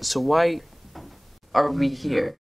So why are we here?